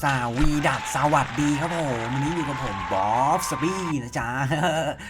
สาวีดัดสวัสดีครับผมวันนี้อยู่กับผมบอฟสปีนะจ๊ะ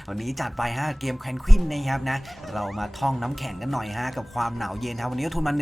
วันนี้จัดไปฮะเกมแควนควินนะครับนะ เรามาท่องน้ำแข็งกันหน่อยฮะกับความหนาวเย็นครับวันนี้ทุนมา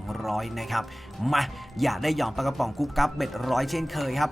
1,200 นะครับ มาอย่าได้หย่อนปากระป๋องกุ๊บกับเบ็ดร้อยเช่นเคยครับ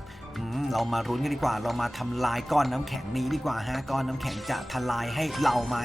เรามารุ้นกันดีกว่า เรามาทำลายก้อนน้ำแข็งนี้ดีกว่าฮะก้อนน้ำแข็งจะทลายให้เราไหม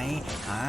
อ่า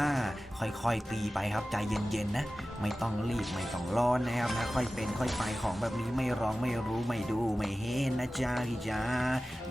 ค่อยๆตีไปครับใจเย็นๆนะ ไม่ต้องรีบไม่ต้องร้อนนะครับนะค่อยเป็นค่อยไปของแบบนี้ไม่ร้องไม่รู้ไม่ดูไม่เห็นนะจ๊ะพี่จ๊ะ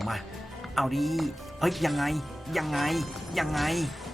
มาเอาดีเอ้ยยังไงยังไงยังไง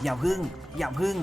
อย่าพึ่ง อย่าพึ่ง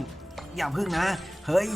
อย่าพึ่งนะ เฮ้ย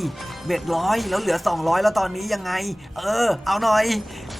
เบ็ดร้อยแล้วเหลือ 200 แล้วตอนนี้ยังไง เออ เอาหน่อย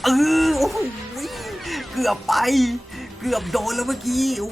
เออโอ้โหเกือบไป เกือบโดนแล้วเมื่อกี้โอ้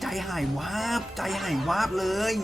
ใจหายวาบใจหายวาบเลย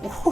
โอ้โห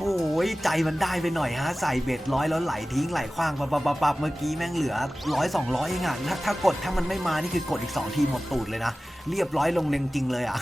โอ้ยใจมันได้ไปหน่อยฮะ ใส่เบ็ดร้อยแล้วไหลทิ้งไหลคว้างปับปับปับปับเมื่อกี้แม่งเหลือร้อยสองร้อยเองอะถ้าถ้ากดถ้ามันไม่มานี่คือกดอีก 2 ทีหมดตูดเลยนะ เรียบร้อยลงเลงจริงเลยอะ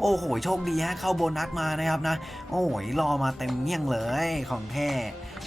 โอ้โหโชคดีฮะเข้าโบนัสมานะครับนะ โอ้ยรอมาเต็มเงี้ยงเลยของแท้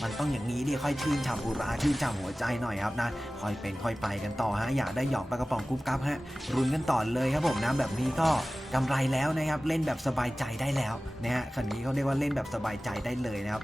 มันต้องอย่างนี้ดิค่อยชื่นฉ่ำอุราชื่นฉ่ำหัวใจหน่อยครับนะค่อยเป็นค่อยไปกันต่อฮะอย่าได้หยอกปลากระป๋องกุ๊บกับฮะรุนกันต่อเลยครับผมนะแบบนี้ก็กำไรแล้วนะครับเล่นแบบสบายใจได้แล้วนะฮะคันนี้เขาเรียกว่าเล่นแบบสบายใจได้เลยนะครับ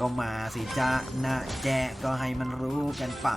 ก็มาสิจ้านะแจก็ให้มันรู้กันไป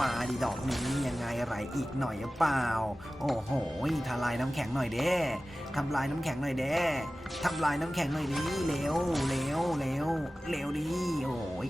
มาดีดอกนี้ยังไงไรอีกหน่อยหรือเปล่า โอ้โหทลายน้ำแข็งหน่อยเด้ทำลายน้ำแข็งหน่อยเด้ทำลายน้ำแข็งหน่อยดิเร็วเร็วเร็ว เร็วดิโอ้ย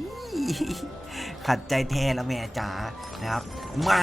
ขัดใจแทนแล้วแม่จ๋านะครับ มา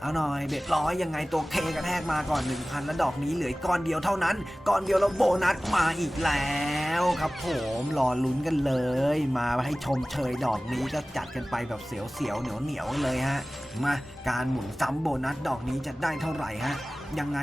เอาหน่อยเบ็ดร้อยยังไงตัวเคกระแทกมาก่อน 1,000 แล้วดอกนี้เหลือก้อนเดียวเท่านั้น ก้อนเดียวแล้วโบนัสมาอีกแล้วครับผมรอลุ้นกันเลย มาให้ชมเชยดอกนี้ก็จัดกันไปแบบเสียวๆเหนียวเหนียวๆเลยฮะมาการหมุนซ้ำโบนัสดอกนี้จะได้เท่าไหร่ฮะยังไง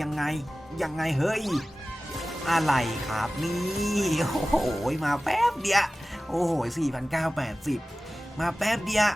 ยังไงยังไงเฮ้ย อะไรครับนี่โอ้โหมาแป๊บเดียวโอ้โห4,980 มาแป๊บเดียว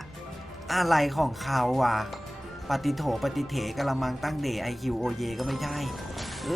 อะไรของเขาอะ ปฏิโถปฏิเถกระมังตั้งเดไอคิวโอเยก็ไม่ใช่เอ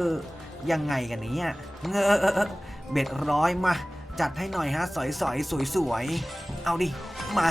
อยังไงกันเนี้ยเงอเบ็ดร้อยมา จัดให้หน่อยฮะสอยสอยสวยสวยเอาดิ มา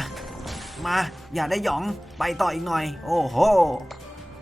มา อย่าได้หยองไปต่ออีกหน่อย โอ้โห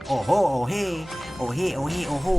โอ้โห โอ้เฮโอ้เฮโอ้เฮโอ้โห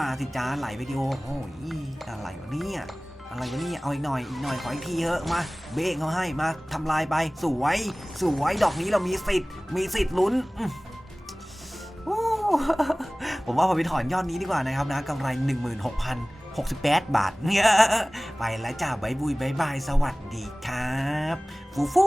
มาสิจ้าไหลไปดิโอ้โหอะไรวะเนี่ยอะไรวะเนี่ยเอาอีกหน่อยอีกหน่อยขออีกทีเถอะมา เบรกเขาให้มาทำลายไปสวยสวยดอกนี้เรามีสิทธิ์มีสิทธิ์ลุ้นผมว่าผมไปถอนยอดนี้ดีกว่านะครับนะกำไร 16,068 บาทเนี่ยไปแล้วจ้าบายบุยบายบายสวัสดีครับ ฟูฟู